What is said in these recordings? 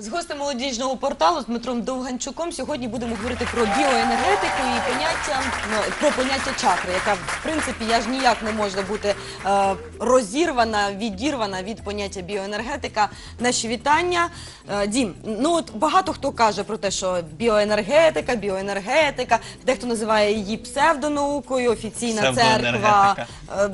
З гостем молодіжного порталу з Дмитром Довганчуком сьогодні будемо говорити про біоенергетику і поняття ну, про поняття чакри, яка в принципі я ж ніяк не можна бути е, розірвана, відірвана від поняття біоенергетика. Наші вітання. Е, Дім, ну от багато хто каже про те, що біоенергетика, біоенергетика, дехто називає її псевдонаукою, офіційна церква, е,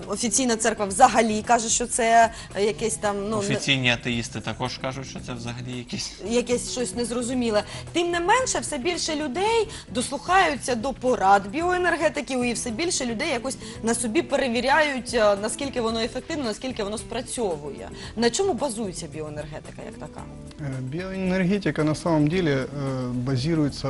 офіційна церква взагалі каже, що це е, якесь там ну Офіційні атеїсти також кажуть, що це взагалі якісь якесь щось незрозуміле. Тим не менше, все більше людей дослухаються до порад біоенергетиків, і все більше людей якось на собі перевіряють, е, наскільки воно ефективно, наскільки воно спрацьовує. На чому базується біоенергетика як така? Э, Биоэнергетика на самом деле э, базируется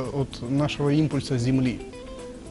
от нашего импульса Земли,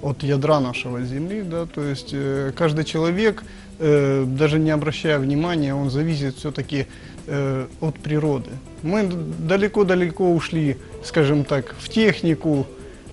от ядра нашего Земли, да, то есть э, каждый человек, э, даже не обращая внимания, он зависит все-таки э, от природы. Мы д- далеко-далеко ушли, скажем так, в технику,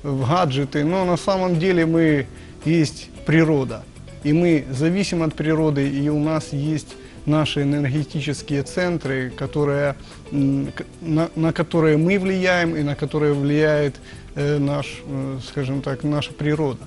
в гаджеты, но на самом деле мы есть природа, и мы зависим от природы, и у нас есть наши энергетические центры, которые, м, к- на, на которые мы влияем и на которые влияет э, наш, э, скажем так, наша природа.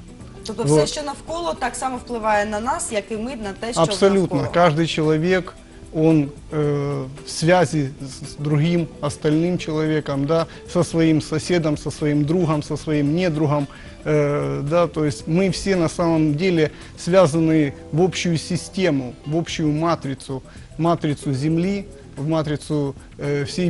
Тобто, Вот. все, що навколо, так само впливає на нас, як і ми на те, що Абсолютно. навколо. Каждый человек, он э, в связи с другим остальным человеком, да, со своим соседом, со своим другом, со своим недругом, э, да, то есть мы все на самом деле связаны в общую систему, в общую матрицу, матрицу Земли, в матрицу э, всей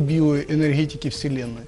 биоэнергетики Вселенной.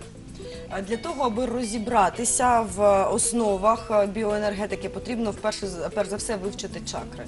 А Для того, аби розібратися в основах е, біоенергетики, потрібно вперше з- перш за все вивчити чакри.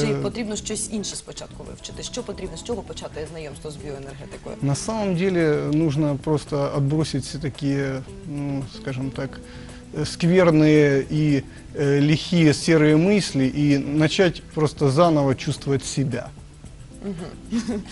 Чи Е, потрібно щось інше спочатку вивчити? Що потрібно, з чого почати знайомство з біоенергетикою? На самом деле нужно просто отбросить все такие, ну, скажем так, э, скверные и э, лихие серые мысли и начать просто заново чувствовать себя.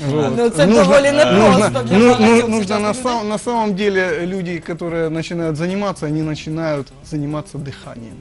Вот. Ну, це Нужно- доволі непросто нужно, для ну, багатьох ну, нужно сучасних на, людей. сам- на самом деле люди, которые начинают заниматься, они начинают заниматься дыханием,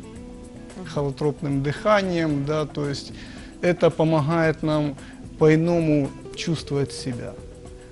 холотропным дыханием, да, то есть это помогает нам по-иному чувствовать себя.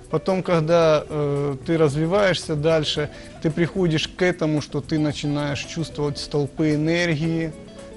Потом, когда э, ты развиваешься дальше, ты приходишь к этому, что ты начинаешь чувствовать столпы энергии,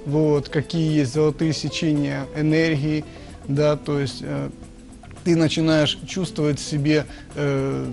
вот, какие есть золотые сечения энергии, да, то есть э, ты начинаешь чувствовать себе, э,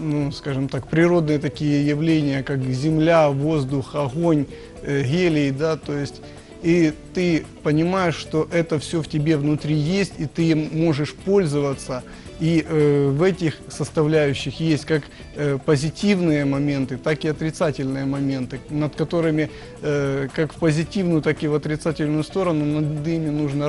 ну, скажем так, природные такие явления, как земля, воздух, огонь, э, гелий, да, то есть и ты понимаешь, что это все в тебе внутри есть, и ты им можешь пользоваться. И э, в этих составляющих есть как э, позитивные моменты, так и отрицательные моменты, над которыми э, как в позитивную, так и в отрицательную сторону над ими нужно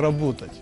работать.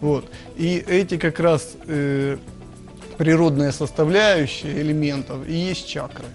Вот. И эти как раз э, природные составляющие элементов и есть чакры.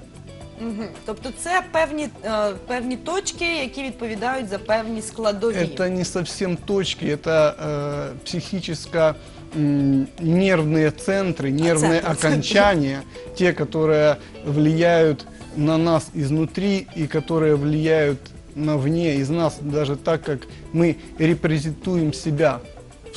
Мгм. Тобто це певні, е, певні точки, які відповідають за певні складові. Это не совсем точки, это э, психическо м, нервные центры, нервные центры, окончания, те, которые влияют на нас изнутри и которые влияют на вне из нас, даже так, как мы репрезентуем себя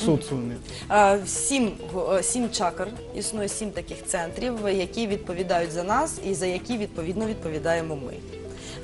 в социуме. Е, Сім, е, сім чакр, існує сім таких центрів, які відповідають за нас і за які відповідно відповідаємо ми.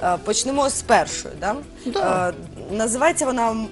Е, Почнемо з першої. Да? Да. Е, Називається вона м,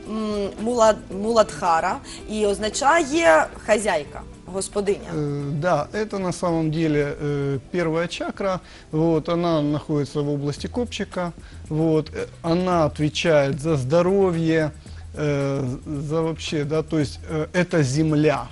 Мула- Муладхара і означає хазяйка, господиня. Э, Да, это на самом деле э, первая чакра. Вот, она находится в области копчика. Вот, э, она отвечает за здоровье, э, за вообще, да, то есть э, это земля.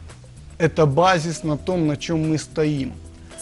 Это базис на том, на чем мы стоим.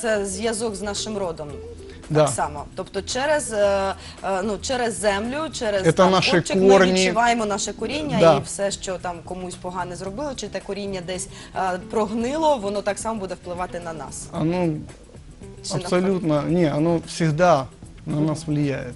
Це зв'язок з нашим родом. Да. Так само. Тобто через, е, е, ну, через землю, через Це там, наші копчик ми корні. відчуваємо наше коріння Да. і все, що там комусь погане зробило, чи те коріння десь е, прогнило, воно так само буде впливати на нас. Оно Чи абсолютно, не, оно всегда на нас влияет.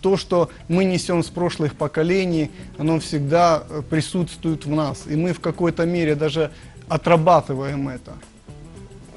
То, что мы несем с прошлых поколений, оно всегда э, присутствует в нас. И мы в какой-то мере даже отрабатываем это.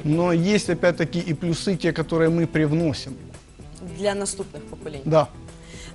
Но есть опять-таки и плюсы, те, которые мы привносим. для наступних поколінь. Да.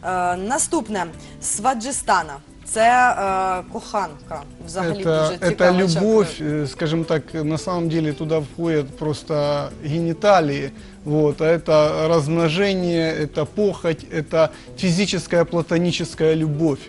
Е, наступне Сваджистана. це е, коханка. Взагалі это, дуже это цікава любовь, чакра. э, скажем так, на самом деле туда входят просто гениталии, вот, а это размножение, это похоть, это физическая платоническая любовь.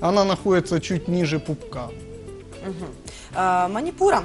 Она находится чуть ниже пупка. Е, маніпура,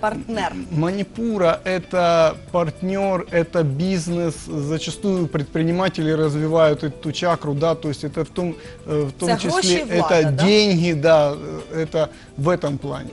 партнер. Манипура – это партнер, это бизнес. Зачастую предприниматели развивают эту чакру, да, то есть это в том, э, в том Это числе гроши и это влада, да? деньги, да, э, это в этом плане.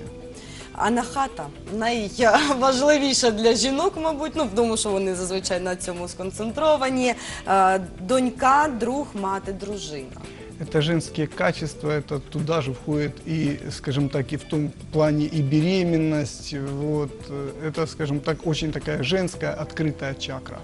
Анахата найважливіша для жінок, мабуть, ну тому що вони зазвичай на цьому сконцентровані. Е, Донька, друг, мати, дружина. Это женские качества, это туда же входит и, скажем так, и в том плане и беременность, вот, э, это, скажем так, очень такая женская открытая чакра,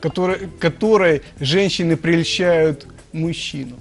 которой, которой женщины прельщают мужчину.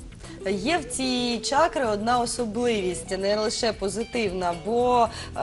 Є в цій чакри одна особливість, не лише позитивна, бо е,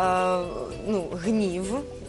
ну, гнів.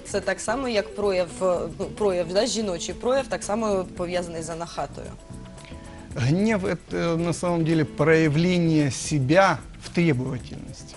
Це так само, як прояв, е, ну, прояв да, жіночий прояв, так само пов'язаний з анахатою. Гнев – это на самом деле проявление себя в требовательности.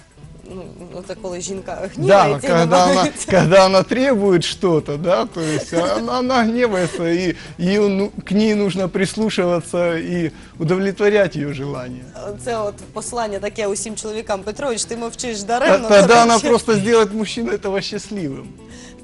Ну, ну, це коли жінка Да, гнівається і когда она, намагається. когда она требует что-то, да, то есть она, она гневается, и ее, ну, к ней нужно прислушиваться и удовлетворять ее желания. Це от послання таке усім чоловікам. Петрович, ти мовчиш Т- даремно. Тогда она коротше. просто сделает мужчину этого счастливым.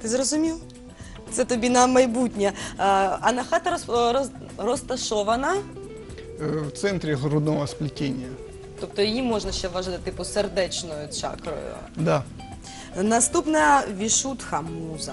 Ти зрозумів? Це тобі на майбутнє. А, Анахата роз, роз, розташована, э, В центре грудного сплетения. тобто її можна ще вважати типу сердечною чакрою. Да. Наступна вішутха муза.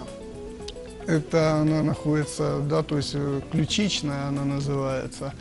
Это она находится, да, то есть э, ключичная она называется.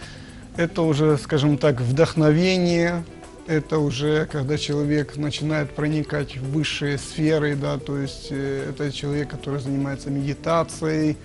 Это уже, скажем так, вдохновение, это уже когда человек начинает проникать в высшие сферы, да, то есть э, это человек, который занимается медитацией,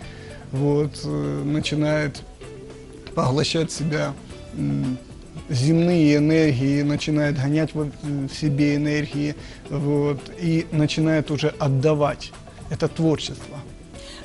вот, э, начинает поглощать в себя м, земные энергии, начинает гонять во- в себе энергии, вот, и начинает уже отдавать. Это творчество.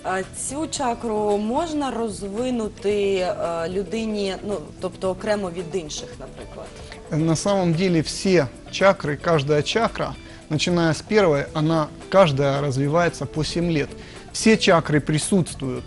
А Цю чакру можна розвинути е, людині, ну тобто окремо від інших, наприклад. На самом деле все чакры, каждая чакра, начиная с первой, она каждая развивается по 7 лет. Все чакры присутствуют.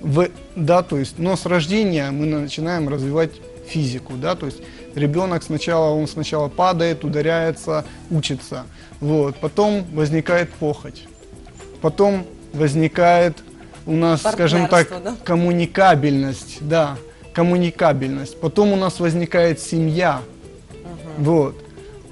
В, да, то есть, но с рождения мы начинаем развивать физику, да, то есть ребенок сначала, он сначала падает, ударяется, учится, вот, потом возникает похоть, потом возникает у нас, скажем так, да? коммуникабельность, да, коммуникабельность. Потом у нас возникает семья, вот.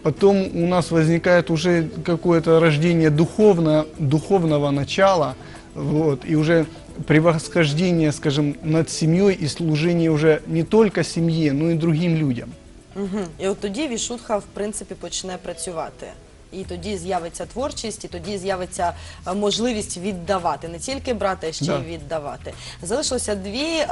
Потом у нас возникает уже какое-то рождение духовно, духовного начала, вот, и уже превосхождение, скажем, над семьей и служение уже не только семье, но и другим людям. Угу. І от тоді вішутха, в принципі, почне працювати. І тоді з'явиться творчість, і тоді з'явиться е, можливість віддавати, не тільки брати, а ще Да. й віддавати. Залишилося дві е,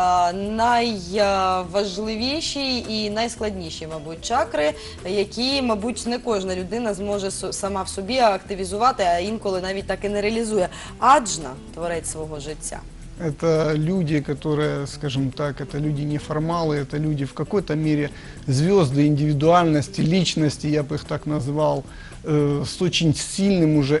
найважливіші і найскладніші, мабуть, чакри, які, мабуть, не кожна людина зможе со- сама в собі активізувати, а інколи навіть так і не реалізує. Аджна творець свого життя. Это люди, которые, скажем так, это люди неформалы, это люди в какой-то мере звезды индивидуальности, личности, я бы их так назвал, э, с очень сильным уже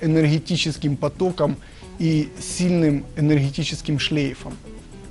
энергетическим потоком и сильным энергетическим шлейфом.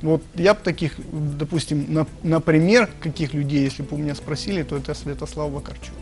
Вот я бы таких, допустим, на- например, каких людей, если бы у меня спросили, то это Святослав Вакарчук.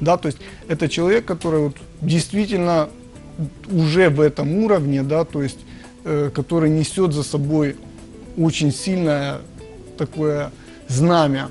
Да, то есть это человек, который вот действительно уже в этом уровне, да, то есть который несет за собой очень сильное такое знамя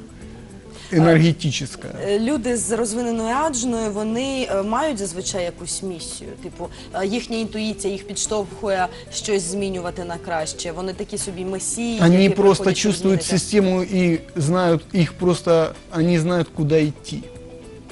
энергетическое. Е, Люди з розвиненою аджною вони е, мають зазвичай якусь місію. Типу, е, їхня інтуїція їх підштовхує щось змінювати на краще. Вони такі собі месії. Они просто приходять, щоб чувствуют змінити. систему и знают, их просто, они знают, куда идти.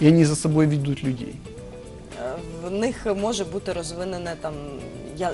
И они за собой ведут людей. Е, В них може бути розвинене там я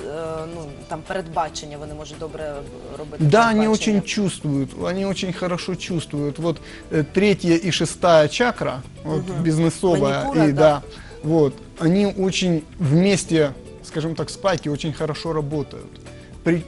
ну там передбачення. Вони можуть добре робити. Да, они очень чувствуют, они очень хорошо чувствуют. Вот э, третья и шестая чакра, вот, бизнесовая, Манипура, и да. да, вот, они очень вместе, скажем так, спайки очень хорошо работают. При-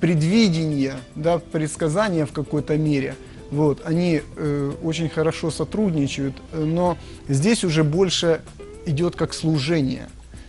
предвидение, да, предсказание в какой-то мере, Вот, они э, очень хорошо сотрудничают, э, но здесь уже больше идет как служение.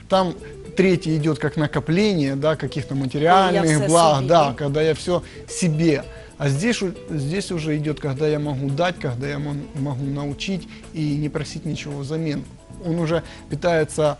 Там третий идет как накопление, да, каких-то материальных благ, да, да? когда я все себе. А здесь, здесь уже идет, когда я могу дать, когда я могу научить и не просить ничего взамен. Он уже питается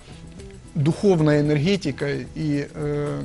духовной энергетикой, и э,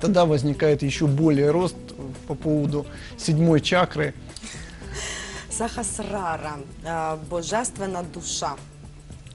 тогда возникает еще более рост по поводу седьмой чакры. Сахасрара, е, божественна душа.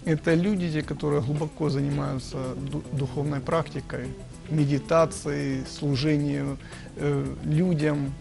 Это люди, те, которые глубоко занимаются ду- духовной практикой, медитацией, служением э, людям.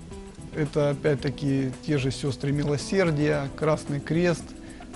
Это опять-таки те же сестры милосердия, Красный Крест,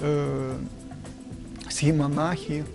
э, схемонахи.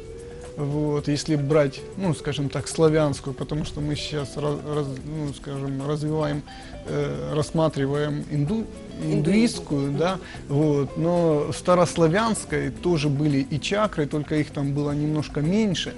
Вот, если брать, ну, скажем так, славянскую, потому что мы сейчас, раз- раз- ну, скажем, развиваем, э, рассматриваем инду, индуистскую, да, вот, но старославянской тоже были и чакры, только их там было немножко меньше,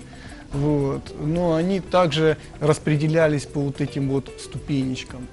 вот, но они также распределялись по вот этим вот ступенечкам,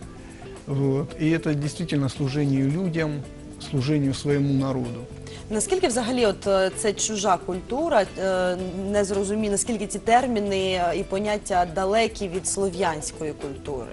вот, и это действительно служению людям, служению своему народу. Наскільки взагалі от е, це чужа культура, е, не зрозумі, наскільки ці терміни е, і поняття далекі від слов'янської культури?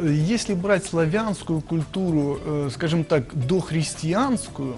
Если брать славянскую культуру, э, скажем так, дохристианскую,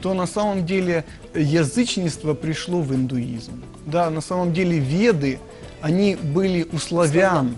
то на самом деле язычничество пришло в индуизм. Да, на самом деле веды, они были у славян,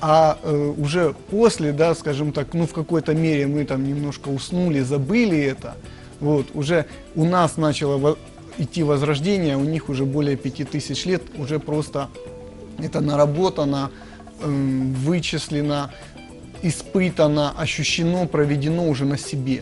а э, уже после, да, скажем так, ну в какой-то мере мы там немножко уснули, забыли это, вот, уже у нас начало идти возрождение, у них уже более пяти тысяч лет, уже просто это наработано, эм, вычислено, испытано, ощущено, проведено уже на себе.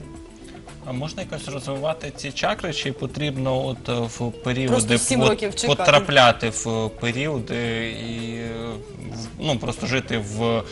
А можна якось розвивати ці чакри, чи потрібно от е, в періоди Просто сім от років чекати. потрапляти в періоди і е, в- ну, просто жити в е,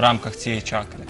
рамках цієї чакри?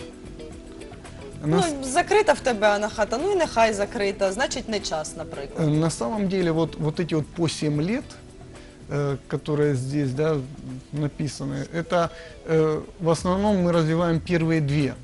На, с- Ну, закрита в тебе Анна хата, ну і нехай закрита, значить не час, наприклад. э, на самом деле вот, вот эти вот по 7 лет, э, которые здесь да, написаны, это э, в основном мы развиваем первые две.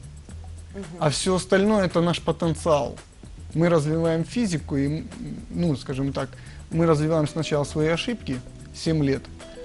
А все остальное это наш потенциал. Мы развиваем физику и, ну, скажем так, мы развиваем сначала свои ошибки 7 лет,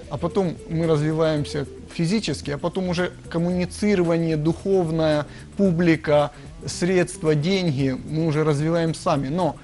а потом мы развиваемся физически, а потом уже коммуницирование, духовная публика, средства, деньги мы уже развиваем сами. Но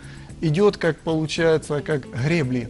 идет, как получается, как гребли.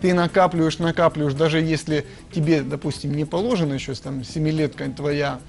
Ты накапливаешь, накапливаешь, даже если тебе, допустим, не положено еще там семилетка твоя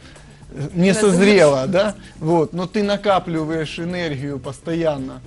э, не созрела, да, вот, но ты накапливаешь энергию постоянно,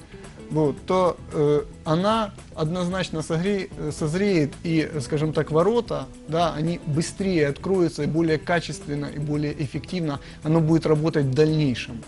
вот, то э, она однозначно согре- э, созреет и, э, скажем так, ворота, да, они быстрее откроются и более качественно и более эффективно оно будет работать в дальнейшем.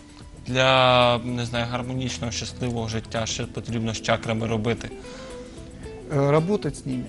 Для не знаю, гармонічного, щасливого життя що потрібно з чакрами робити? Э, работать с ними.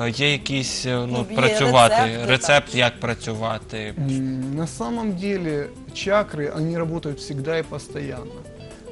Е, Є якийсь е, ну, Ну, є працювати, рецепти, рецепт, так. як працювати. М, На самом деле чакры, они работают всегда и постоянно.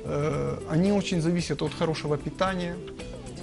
Э, Они очень зависят от хорошего питания,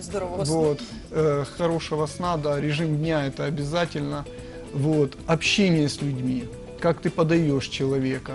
Здорового сну. вот, э, хорошего сна, да, режим дня это обязательно, вот, общение с людьми, как ты подаешь человека,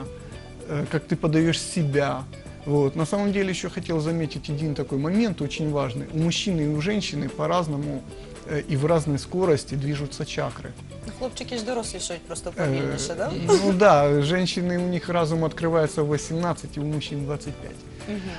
э, как ты подаешь себя. Вот. На самом деле еще хотел заметить один такой момент очень важный. У мужчины и у женщины по-разному э, и в разной скорости движутся чакры. Ну, Хлопчики ж дорослішають просто Э, повільніше, да? Ну да, женщины, у них разум открывается в 18, и у мужчин 25.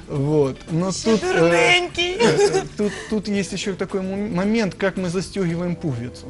Вот. Но Ще тут, э, дурненький. э, тут, тут есть еще такой мом- момент, как мы застегиваем пуговицу.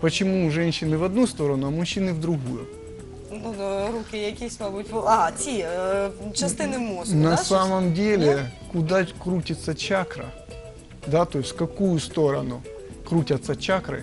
Почему женщины в одну сторону, а мужчины в другую? Ну, да, руки якісь, мабуть, бу- а, ці е, частини мозку, На да, щось? самом деле, куда крутится чакра, да, то есть в какую сторону крутятся чакры,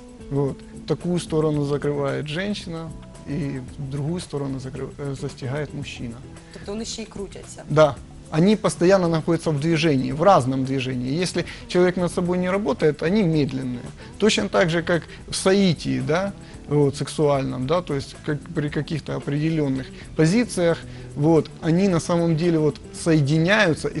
вот, такую сторону закрывает женщина, и в другую сторону закры- э, застигает мужчина. Тобто вони ще й крутяться. Да, они постоянно находятся в движении, в разном движении. Если человек над собой не работает, они медленные. Точно так же, как в соитии, да, вот, сексуальном, да, то есть как при каких-то определенных позициях, вот, они на самом деле вот соединяются, и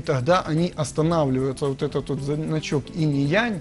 тогда они останавливаются. Вот этот вот значок инь-янь,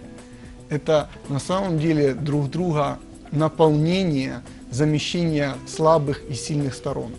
это на самом деле друг друга наполнение, замещение слабых и сильных сторон.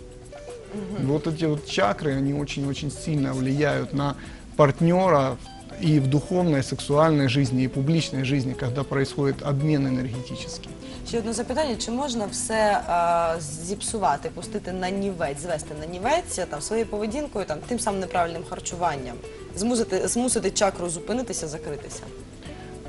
Вот эти вот чакры, они очень-очень сильно влияют на партнера и в духовной, сексуальной жизни, и публичной жизни, когда происходит обмен энергетический. Ще одне запитання: чи можна все е, зіпсувати, пустити на нівець, звести на нівець там своєю поведінкою, там тим самим неправильним харчуванням, змусити, змусити чакру зупинитися, закритися?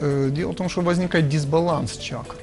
Э, Дело в том, что возникает дисбаланс чакр.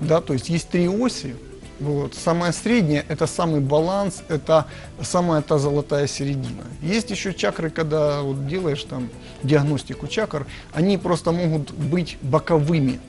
Да, то есть есть три оси. Вот. Самая средняя – это самый баланс, это самая та золотая середина. Есть еще чакры, когда вот делаешь там диагностику чакр, они просто могут быть боковыми.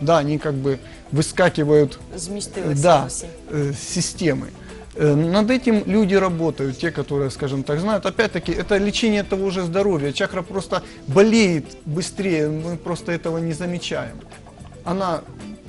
Да, они как бы выскакивают да, э, системы. Э, Над этим люди работают, те, которые, скажем так, знают. Опять-таки, это лечение того же здоровья. Чакра просто болеет быстрее, мы просто этого не замечаем. Она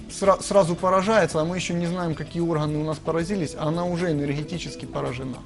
сра- сразу поражается, а мы еще не знаем, какие органы у нас поразились, а она уже энергетически поражена.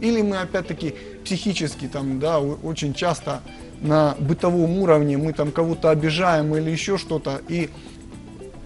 Или мы опять-таки психически там, да, очень часто на бытовом уровне мы там кого-то обижаем или еще что-то, и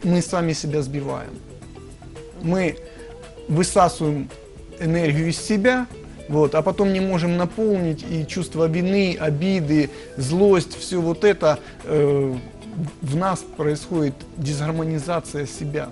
мы сами себя сбиваем. Мы высасываем энергию из себя, вот, а потом не можем наполнить, и чувство вины, обиды, злость, все вот это э, в нас происходит дисгармонизация себя.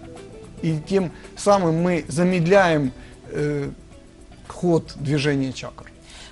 И тем самым мы замедляем э, ход движения чакр.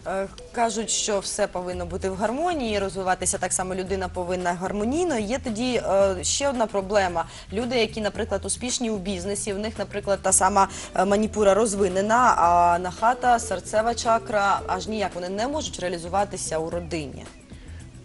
Е, Кажуть, що все повинно бути в гармонії, розвиватися так само людина повинна гармонійно. Є тоді е, ще одна проблема. Люди, які, наприклад, успішні у бізнесі, в них, наприклад, та сама е, маніпура розвинена, а нахата, серцева чакра, аж ніяк вони не можуть реалізуватися у родині.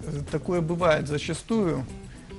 Э, Такое бывает зачастую.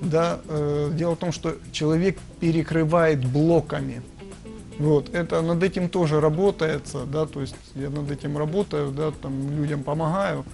Да, э, дело в том, что человек перекрывает блоками. Вот, это над этим тоже работается, да, то есть я над этим работаю, да, там людям помогаю.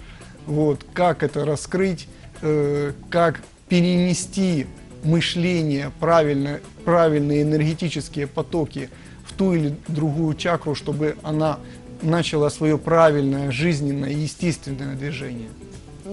Вот, как это раскрыть, э, как перенести мышление, правильно, правильные энергетические потоки в ту или другую чакру, чтобы она начала свое правильное, жизненное, естественное движение.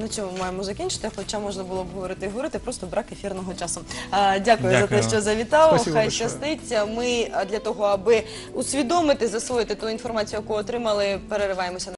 На чому маємо закінчити, хоча можна було б говорити і говорити, просто брак ефірного часу. А, дякую, за те, що завітав. Спасибо Хай большое. щастить. Ми а, для того, аби усвідомити, засвоїти ту інформацію, яку отримали, перериваємося